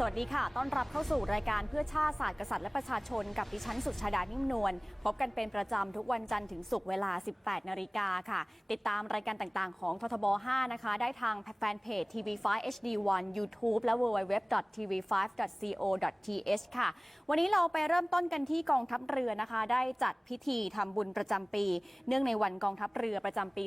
สวัสดีค่ะ ต้อนรับเข้าสู่รายการเพื่อชาติศาสตร์กษัตริย์และประชาชนกับดิฉันสุชาดานิ่มนวล พบกันเป็นประจำทุกวันจันทร์ถึงศุกร์เวลา 18 นาฬิกาค่ะ ติดตามรายการต่างๆ ของททบ 5 นะคะ ได้ทางแฟนเพจ TV5 HD1 YouTube และ www.tv5.co.th ค่ะ วันนี้เราไปเริ่มต้นกันที่กองทัพเรือนะคะ ได้จัดพิธีทำบุญประจำปี เนื่องในวันกองทัพเรือประจำปี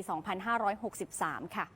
2563 ค่ะ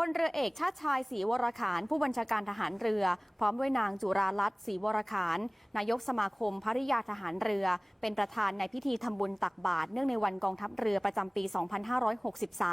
พลเรือเอกชาติชายศรีวรขานผู้บัญชาการทหารเรือ พร้อมด้วยนางจุราลัตน์ศรีวรขานนายกสมาคมภริยาทหารเรือ เป็นประธานในพิธีทำบุญตักบาตรเนื่องในวันกองทัพเรือประจำปี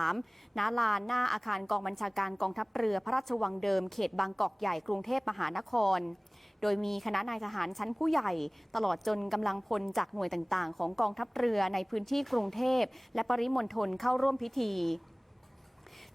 2563 ณ ลานหน้าอาคารกองบัญชาการกองทัพเรือพระราชวังเดิมเขตบางกอกใหญ่กรุงเทพมหานคร โดยมีคณะนายทหารชั้นผู้ใหญ่ ตลอดจนกำลังพลจากหน่วยต่างๆ ของกองทัพเรือในพื้นที่กรุงเทพและปริมณฑลเข้าร่วมพิธี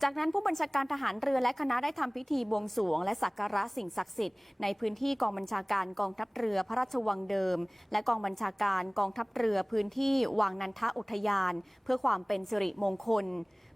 จากนั้นผู้บัญชาการทหารเรือและคณะได้ทำพิธีบวงสรวง และสักการะสิ่งศักดิ์สิทธิ์ในพื้นที่กองบัญชาการกองทัพเรือพระราชวังเดิม และกองบัญชาการกองทัพเรือพื้นที่วังนันทอุทยาน เพื่อความเป็นสิริมงคล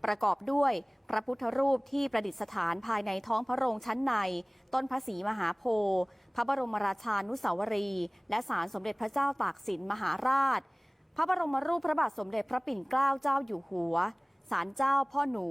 ประกอบด้วยพระพุทธรูปที่ประดิษฐานภายในท้องพระโรงชั้นใน ต้นพระศรีมหาโพธิ์พระบรมราชานุสาวรีย์และศาลสมเด็จพระเจ้าตากสินมหาราช พระบรมรูปพระบาทสมเด็จพระปิ่นเกล้าเจ้าอยู่หัว ศาลเจ้าพ่อหนู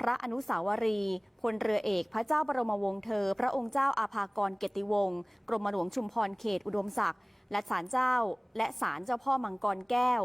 พระอนุสาวรีย์พลเรือเอกพระเจ้าบรมวงศ์เธอ พระองค์เจ้าอาภากรเกติวงศ์กรมหลวงชุมพรเขตอุดมศักดิ์และศาลเจ้า และศาลเจ้าพ่อมังกรแก้ว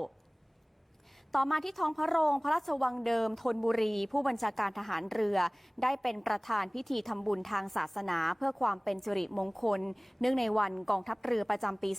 ต่อมาที่ท้องพระโรงพระราชวังเดิมธนบุรี ผู้บัญชาการทหารเรือ ได้เป็นประธานพิธีทำบุญทางศาสนา เพื่อความเป็นสิริมงคล เนื่องในวันกองทัพเรือประจำปี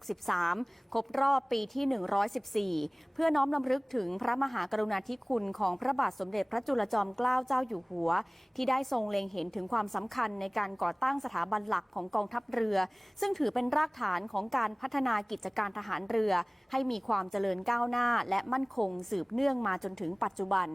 2563 ครบรอบปีที่ 114 เพื่อน้อมรำลึกถึงพระมหากรุณาธิคุณของพระบาทสมเด็จพระจุลจอมเกล้าเจ้าอยู่หัว ที่ได้ทรงเล็งเห็นถึงความสำคัญในการก่อตั้งสถาบันหลักของกองทัพเรือ ซึ่งถือเป็นรากฐานของการพัฒนากิจการทหารเรือ ให้มีความเจริญก้าวหน้าและมั่นคงสืบเนื่องมาจนถึงปัจจุบัน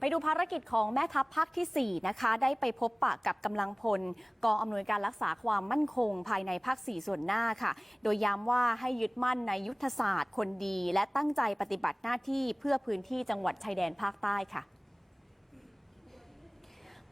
ไปดูภารกิจของแม่ทัพภาคที่ 4 นะคะ ได้ไปพบปะกับกำลังพลกองอำนวยการรักษาความมั่นคงภายในภาค 4 ส่วนหน้าค่ะ โดยย้ำว่าให้ยึดมั่นในยุทธศาสตร์คนดี และตั้งใจปฏิบัติหน้าที่เพื่อพื้นที่จังหวัดชายแดนภาคใต้ค่ะ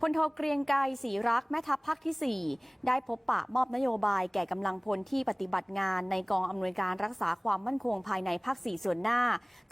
พลโทเกรียงไกรศรีรักแม่ทัพภาคที่ 4 ได้พบปะมอบนโยบายแก่กำลังพลที่ปฏิบัติงานในกองอำนวยการรักษาความมั่นคงภายในภาค 4 ส่วนหน้า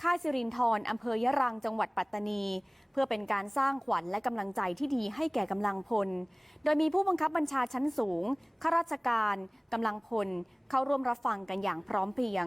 ค่ายสิรินทรอำเภอยะรังจังหวัดปัตตานี เพื่อเป็นการสร้างขวัญและกำลังใจที่ดีให้แก่กำลังพล โดยมีผู้บังคับบัญชาชั้นสูงข้าราชการกำลังพลเข้าร่วมรับฟังกันอย่างพร้อมเพรียง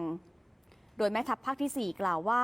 โดยแม่ทัพภาคที่ 4 กล่าวว่า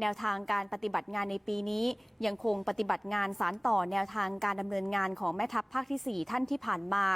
แนวทางการปฏิบัติงานในปีนี้ ยังคงปฏิบัติงานสารต่อแนวทางการดำเนินงานของแม่ทัพภาคที่ 4 ท่านที่ผ่านมา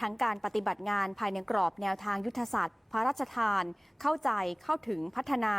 ทั้งการปฏิบัติงานภายในกรอบแนวทางยุทธศาสตร์พระราชทาน เข้าใจเข้าถึงพัฒนา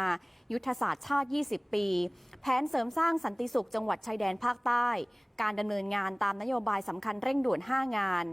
ยุทธศาสตร์ชาติ 20 ปี แผนเสริมสร้างสันติสุขจังหวัดชายแดนภาคใต้ การดำเนินงานตามนโยบายสำคัญเร่งด่วน 5 งาน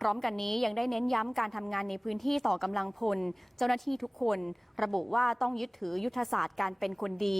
พร้อมกันนี้ยังได้เน้นย้ำการทำงานในพื้นที่ต่อกำลังพล เจ้าหน้าที่ทุกคน ระบุว่าต้องยึดถือยุทธศาสตร์การเป็นคนดี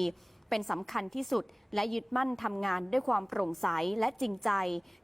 เป็นสำคัญที่สุด และยึดมั่นทำงานด้วยความโปร่งใสและจริงใจ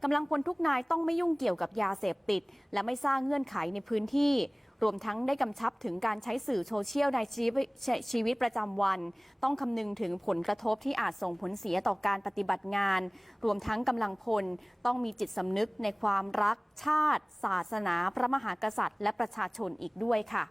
กำลังพลทุกนายต้องไม่ยุ่งเกี่ยวกับยาเสพติด และไม่สร้างเงื่อนไขในพื้นที่ รวมทั้งได้กำชับถึงการใช้สื่อโซเชียลในชีวิตชีวิตประจำวัน ต้องคำนึงถึงผลกระทบที่อาจส่งผลเสียต่อการปฏิบัติงาน รวมทั้งกำลังพล ต้องมีจิตสำนึกในความรักชาติ ศาสนา พระมหากษัตริย์ และประชาชนอีกด้วยค่ะ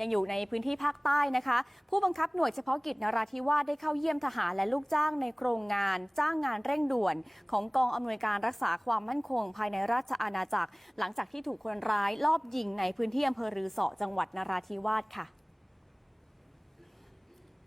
ยังอยู่ในพื้นที่ภาคใต้นะคะ ผู้บังคับหน่วยเฉพาะกิจนราธิวาสได้เข้าเยี่ยมทหารและลูกจ้างในโครงงาน จ้างงานเร่งด่วน ของกองอำนวยการรักษาความมั่นคง ภายในราชอาณาจักร หลังจากที่ถูกคนร้ายลอบยิงในพื้นที่อำเภอรือเสาะจังหวัดนราธิวาสค่ะ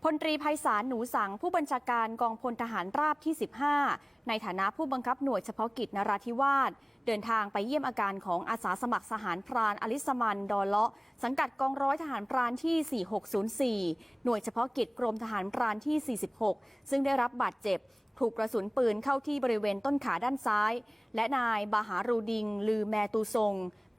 พลตรีไพศาลหนูสังผู้บัญชาการกองพลทหารราบที่ 15 ในฐานะผู้บังคับหน่วยเฉพาะกิจนราธิวาส เดินทางไปเยี่ยมอาการของอาสาสมัครสหารพรานอลิสมันดอเลาะ สังกัดกองร้อยทหารพรานที่ 4604 หน่วยเฉพาะกิจกรมทหารพรานที่ 46 ซึ่งได้รับบาดเจ็บ ถูกกระสุนปืนเข้าที่บริเวณต้นขาด้านซ้าย และนายบาหารูดิง ลือแมตูทรง เ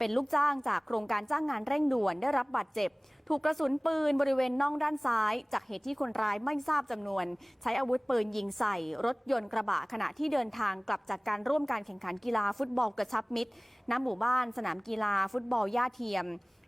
ป็นลูกจ้างจากโครงการจ้างงานเร่งด่วนได้รับบาดเจ็บ ถูกกระสุนปืนบริเวณน่องด้านซ้าย จากเหตุที่คนร้ายไม่ทราบจำนวน ใช้อาวุธปืนยิงใส่ รถยนต์กระบะขณะที่เดินทางกลับจากการร่วมการแข่งขันกีฬาฟุตบอลกระชับมิตรณหมู่บ้านสนามกีฬาฟุตบอลย่าเทียม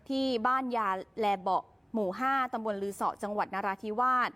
ที่บ้านยาแลเบาะหมู่ 5ตำบลลือเสาะจังหวัดนราธิวาส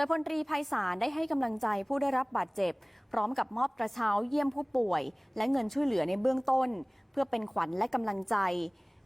ดยพลตรีไพศาลได้ให้กำลังใจผู้ได้รับบาดเจ็บ พร้อมกับมอบกระเช้าเยี่ยมผู้ป่วย และเงินช่วยเหลือในเบื้องต้น เพื่อเป็นขวัญและกำลังใจ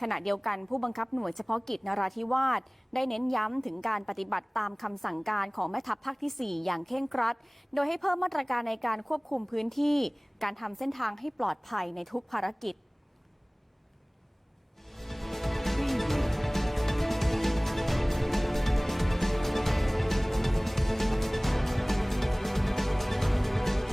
ขณะเดียวกันผู้บังคับหน่วยเฉพาะกิจนราธิวาสได้เน้นย้ำถึงการปฏิบัติตามคำสั่งการของแม่ทัพภาคที่ 4 อย่างเคร่งครัด โดยให้เพิ่มมาตรการในการควบคุมพื้นที่ การทำเส้นทางให้ปลอดภัยในทุกภารกิจ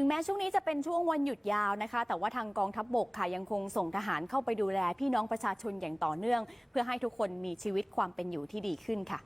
ถึงแม้ช่วงนี้จะเป็นช่วงวันหยุดยาวนะคะ แต่ว่าทางกองทัพบบกค่ะยังคงส่งทหารเข้าไปดูแลพี่น้องประชาชนอย่างต่อเนื่อง เพื่อให้ทุกคนมีชีวิตความเป็นอยู่ที่ดีขึ้นค่ะ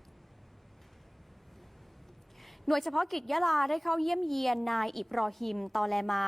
หน่วยเฉพาะกิจยะลาได้เข้าเยี่ยมเยียนนายอิบรอฮิม ตอแลมา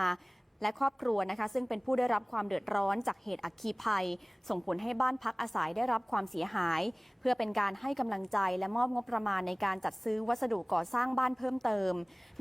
และครอบครัวนะคะ ซึ่งเป็นผู้ได้รับความเดือดร้อนจากเหตุอัคคีภัย ส่งผลให้บ้านพักอาศัยได้รับความเสียหาย เพื่อเป็นการให้กำลังใจและมอบงบประมาณในการจัดซื้อวัสดุก่อสร้างบ้านเพิ่มเติม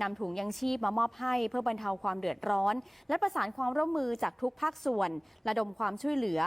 นำถุงยังชีพมามอบให้เพื่อบรรเทาความเดือดร้อน และประสานความร่วมมือจากทุกภาคส่วน ระดมความช่วยเหลือ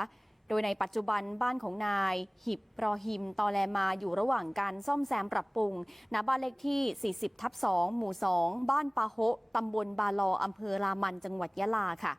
โดยในปัจจุบันบ้านของนาย หิบรอฮิม ตอแลมาอยู่ระหว่างการซ่อมแซมปรับปรุงณบ้านเลขที่ 40 ทับ 2 หมู่ 2 บ้านปาโฮะตำบลบาลออำเภอรามันจังหวัดยะลาค่ะ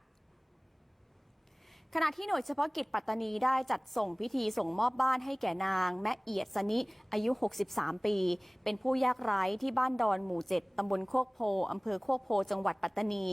ขณะที่หน่วยเฉพาะกิจปัตตานีได้จัดส่งพิธีส่งมอบบ้านให้แก่นาง แม่เอียดสนิ อายุ 63 ปี เป็นผู้ยากไร้ที่บ้านดอนหมู่ 7 ตำบลโคกโพอำเภอโคกโพ จังหวัดปัตตานี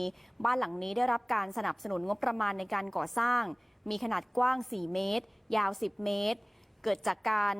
บ้านหลังนี้ได้รับการสนับสนุนงบประมาณในการก่อสร้าง มีขนาดกว้าง 4 เมตร ยาว 10 เมตร เกิดจากการ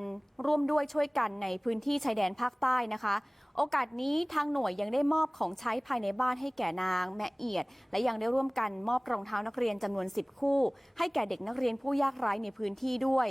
ร่วมด้วยช่วยกันในพื้นที่ชายแดนภาคใต้นะคะ โอกาสนี้ทางหน่วยยังได้มอบของใช้ภายในบ้านให้แก่นางแม่เอียด และยังได้ร่วมกันมอบรองเท้านักเรียนจำนวน 10 คู่ ให้แก่เด็กนักเรียนผู้ยากไร้ในพื้นที่ด้วย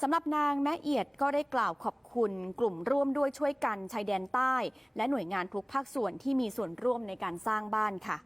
สำหรับนางแม่เอียดก็ได้กล่าวขอบคุณกลุ่มร่วมด้วยช่วยกันชายแดนใต้ และหน่วยงานทุกภาคส่วนที่มีส่วนร่วมในการสร้างบ้านค่ะ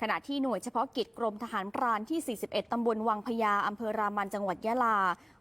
ขณะที่หน่วยเฉพาะกิจกรมทหารพรานที่ 41 ตำบลวังพญาอำเภอรามันจังหวัดยะลา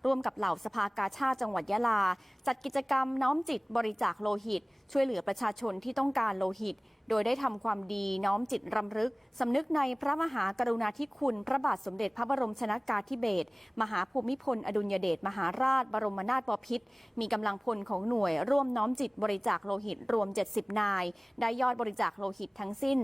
ร่วมกับเหล่าสภากาชาติจังหวัดยะลา จัดกิจกรรมน้อมจิตบริจาคโลหิต ช่วยเหลือประชาชนที่ต้องการโลหิต โดยได้ทำความดีน้อมจิตรำลึกสำนึกในพระมหากรุณาธิคุณ พระบาทสมเด็จพระบรมชนากาธิเบศรมหาภูมิพล อดุลยเดชมหาราช บรมนาถบพิตรมีกำลังพลของหน่วยร่วมน้อมจิตบริจาคโลหิตรวม 70 นาย ได้ยอดบริจาคโลหิตทั้งสิ้น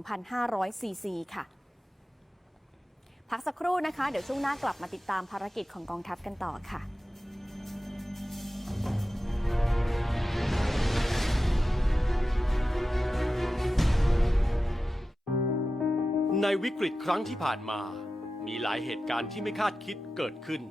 31,500ซีซีค่ะ พักสักครู่นะคะ เดี๋ยวช่วงหน้ากลับมาติดตามภารกิจของกองทัพกันต่อค่ะ ในวิกฤตครั้งที่ผ่านมา มีหลายเหตุการณ์ที่ไม่คาดคิดเกิดขึ้น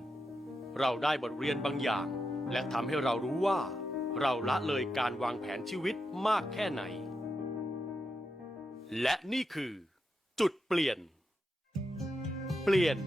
เราได้บทเรียนบางอย่าง และทำให้เรารู้ว่า เราละเลยการวางแผนชีวิตมากแค่ไหน และนี่คือ จุดเปลี่ยน เปลี่ยน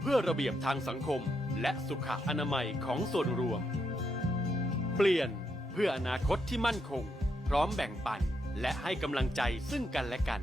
เพื่อระเบียบทางสังคมและสุขอนามัยของส่วนรวม เปลี่ยนเพื่ออนาคตที่มั่นคง พร้อมแบ่งปันและให้กำลังใจซึ่งกันและกัน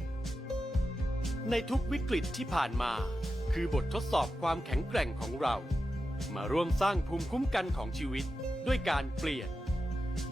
ในทุกวิกฤตที่ผ่านมา คือบททดสอบความแข็งแกร่งของเรา มาร่วมสร้างภูมิคุ้มกันของชีวิตด้วยการเปลี่ยน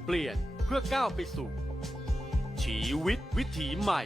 เปลี่ยนเพื่อก้าวไปสู่ชีวิตวิถีใหม่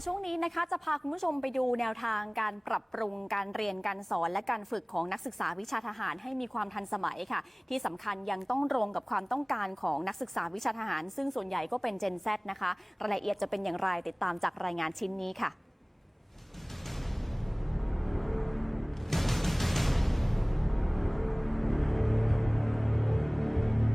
มาช่วงนี้นะคะ จะพาคุณผู้ชมไปดูแนวทางการปรับปรุงการเรียนการสอนและการฝึกของนักศึกษาวิชาทหารให้มีความทันสมัยค่ะ ที่สำคัญยังต้องตรงกับความต้องการของนักศึกษาวิชาทหาร ซึ่งส่วนใหญ่ก็เป็น Gen Z นะคะ รายละเอียดจะเป็นอย่างไรติดตามจากรายงานชิ้นนี้ค่ะ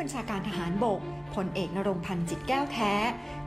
บัญชาการทหารบกพลเอกนรงพันธ์จิตแก้วแท้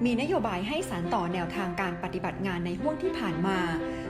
มีนโยบายให้สารต่อแนวทางการปฏิบัติงานในห่วงที่ผ่านมา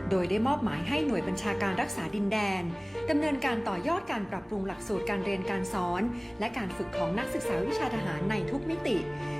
โดยได้มอบหมายให้หน่วยบัญชาการรักษาดินแดนดำเนินการต่อยอดการปรับปรุงหลักสูตรการเรียนการสอน และการฝึกของนักศึกษาวิชาทหารในทุกมิติ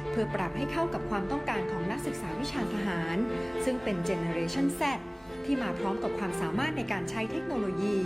เพื่อปรับให้เข้ากับความต้องการของนักศึกษาวิชาทหาร ซึ่งเป็น Generation Z ที่มาพร้อมกับความสามารถในการใช้เทคโนโลยี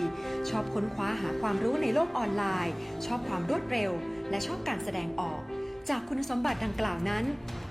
ชอบค้นคว้าหาความรู้ในโลกออนไลน์ ชอบความรวดเร็ว และชอบการแสดงออก จากคุณสมบัติดังกล่าวนั้น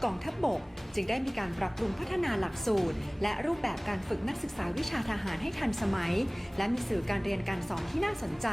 กองทัพบบกจึงได้มีการปรับปรุงพัฒนาหลักสูตร และรูปแบบการฝึกนักศึกษาวิชาทหารให้ทันสมัย และมีสื่อการเรียนการสอนที่น่าสนใจ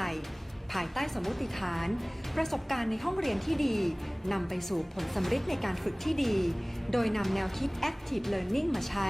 ภายใต้สมมติฐาน ประสบการณ์ในห้องเรียนที่ดีนำไปสู่ผลสำเร็จในการฝึกที่ดี โดยนำแนวคิด Active Learning มาใช้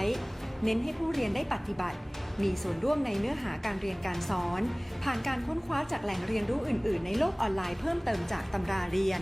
เน้นให้ผู้เรียนได้ปฏิบัติ มีส่วนร่วมในเนื้อหาการเรียนการสอน ผ่านการค้นคว้าจากแหล่งเรียนรู้อื่น ๆ ในโลกออนไลน์เพิ่มเติมจากตำราเรียน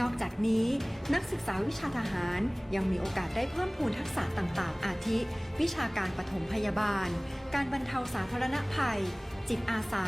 นอกจากนี้นักศึกษาวิชาทหารยังมีโอกาสได้เพิ่มพูนทักษะต่างๆ อาทิ วิชาการปฐมพยาบาล การบรรเทาสาธารณภัย จิตอาสา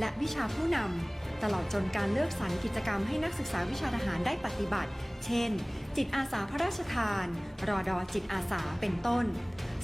และวิชาผู้นำ ตลอดจนการเลือกสรรกิจกรรมให้นักศึกษาวิชาทหารได้ปฏิบัติ เช่น จิตอาสาพระราชทาน รอดอจิตอาสาเป็นต้น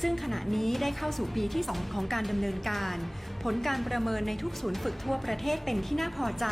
ซึ่งขณะนี้ได้เข้าสู่ปีที่ 2 ของการดำเนินการ ผลการประเมินในทุกศูนย์ฝึกทั่วประเทศเป็นที่น่าพอใจ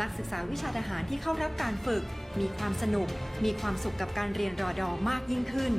นักศึกษาวิชาทหารที่เข้ารับการฝึก มีความสนุก มีความสุขกับการเรียนรอดอมากยิ่งขึ้น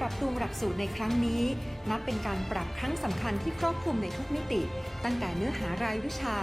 ปรับปรุงหลักสูตรในครั้งนี้ นับเป็นการปรับครั้งสำคัญที่ครอบคลุมในทุกมิติ ตั้งแต่เนื้อหารายวิชา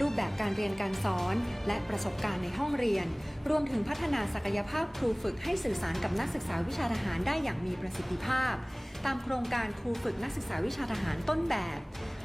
รูปแบบการเรียนการสอน และประสบการณ์ในห้องเรียน รวมถึงพัฒนาศักยภาพครูฝึกให้สื่อสารกับนักศึกษาวิชาทหารได้อย่างมีประสิทธิภาพ ตามโครงการครูฝึกนักศึกษาวิชาทหารต้นแบบ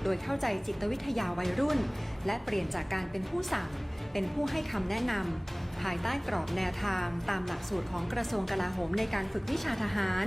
โดยเข้าใจจิตวิทยาวัยรุ่น และเปลี่ยนจากการเป็นผู้สั่ง เป็นผู้ให้คำแนะนำภายใต้กรอบแนวทางตามหลักสูตรของกระทรวงกลาโหมในการฝึกวิชาทหาร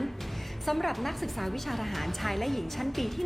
สำหรับนักศึกษาวิชาทหารชายและหญิงชั้นปีที่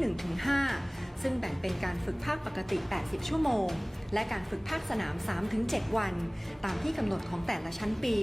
1-5 ซึ่งแบ่งเป็นการฝึกภาคปกติ 80 ชั่วโมง และการฝึกภาคสนาม 3-7 วัน ตามที่กำหนดของแต่ละชั้นปี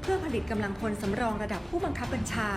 เพื่อผลิตกำลังพลสำรองระดับผู้บังคับบัญชา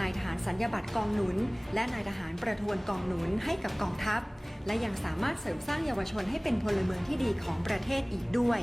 นายทหารสัญญาบัตรกองหนุน และนายทหารประทวนกองหนุนให้กับกองทัพ และยังสามารถเสริมสร้างเยาวชนให้เป็นพลเมืองที่ดีของประเทศอีกด้วย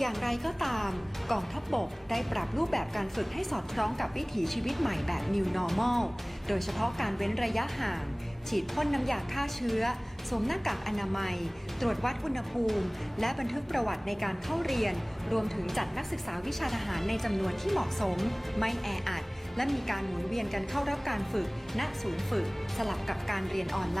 อย่างไรก็ตามกองทัพบบกได้ปรับรูปแบบการฝึกให้สอดคล้องกับวิถีชีวิตใหม่แบบ New Normal โดยเฉพาะการเว้นระยะห่าง ฉีดพ่นน้ำยาฆ่าเชื้อ สวมหน้ากากอนามัย ตรวจวัดอุณหภูมิ และบันทึกประวัติในการเข้าเรียน รวมถึงจัดนักศึกษาวิชาทหารในจำนวนที่เหมาะสม ไม่แออัด และมีการหมุนเวียนกันเข้ารับการฝึก ณ ศูนย์ฝึก สลับกับการเรียนออนไ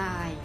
ลน์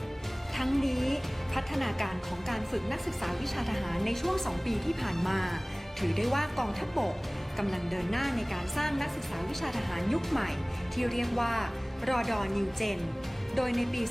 ทั้งนี้พัฒนาการของการฝึกนักศึกษาวิชาทหารในช่วง 2 ปีที่ผ่านมา ถือได้ว่ากองทัพบบกกำลังเดินหน้าในการสร้างนักศึกษาวิชาทหารยุคใหม่ ที่เรียกว่ารอดอนิวเจน โดยในปี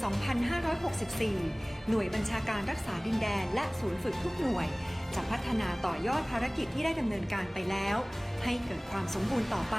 2564 หน่วยบัญชาการรักษาดินแดน และศูนย์ฝึกทุกหน่วย จะพัฒนาต่อยอดภารกิจที่ได้ดำเนินการไปแล้ว ให้เกิดความสมบูรณ์ต่อไป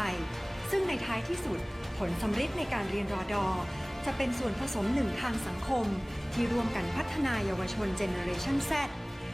ซึ่งในท้ายที่สุดผลสำเร็จในการเรียนรอดอ จะเป็นส่วนผสมหนึ่งทางสังคม ที่ร่วมกันพัฒนาเยาวชนเจเนอเรชัน Z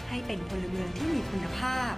ให้เป็นพลเมืองที่มีคุณภาพ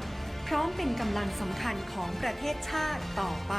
พร้อมเป็นกำลังสำคัญของประเทศชาติต่อไป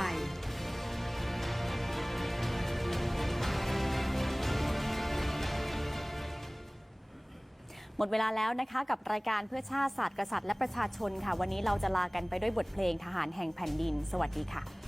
หมดเวลาแล้วนะคะกับรายการเพื่อชาติศาสตร์กษัตริย์และประชาชนค่ะ วันนี้เราจะลากันไปด้วยบทเพลงทหารแห่งแผ่นดิน สวัสดีค่ะ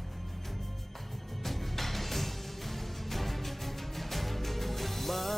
มา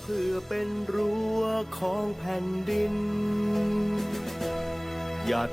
เพื่อเป็นรั้วของแผ่นดิน หยัด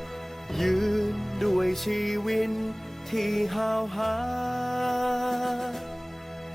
ยืนด้วยชีวิตที่หาวหา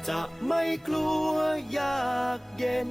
จะไม่กลัวยากเย็น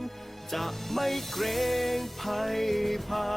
จะไม่เกรงภัยพา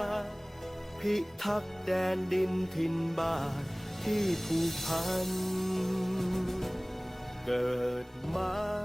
พิทักษ์แดนดินถิ่นบ้านที่ผูกพัน เกิดมา